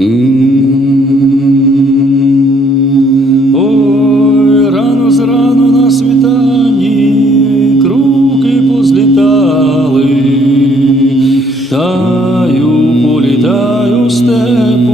Ой, рано зрано на світанні круки позлітали, таю політаю степу,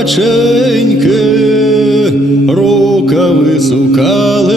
ораченьки, рукави сукали,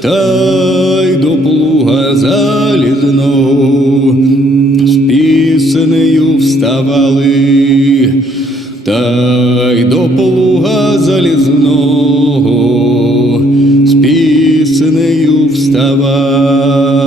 та й до плуга залізного з пісенею вставали, та й до плуга залізного з пісенею встава.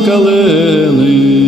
Закалений,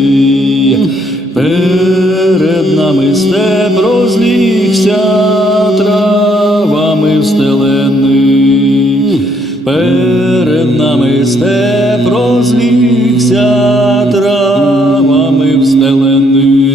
перед нами степ розлігся травами встелений, перед нами степ розлігся травами встелений.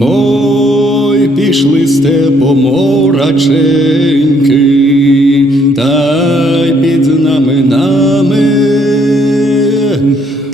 Ой, пішли степом ораченьки, та й під знаменами,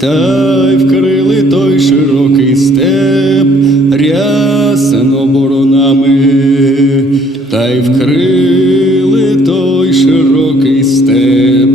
та вкрили той широкий степ рясно боронами, та й вкрили той широкий степ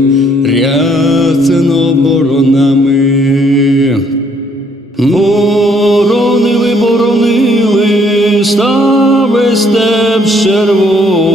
рясно боронами. Боронили, боронили, став весь степ червоним,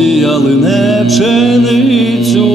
бо сіяли не пшеницю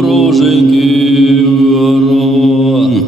вороженьким гроно.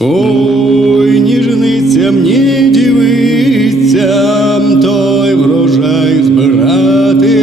Ой, ніжницям, ні дівицям той врожай збирати,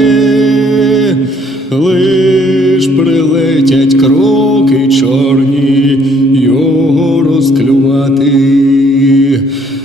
лиш прилетять кроки чорні його розклювати,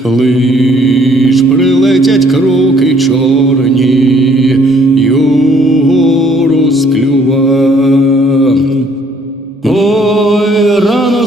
лиш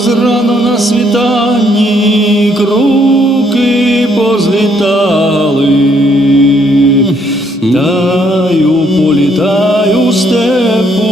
зрано на світанні круки позлітали, таю, політаю степу,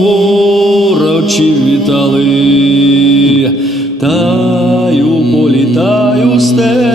горочі вітали, таю, політаю степу.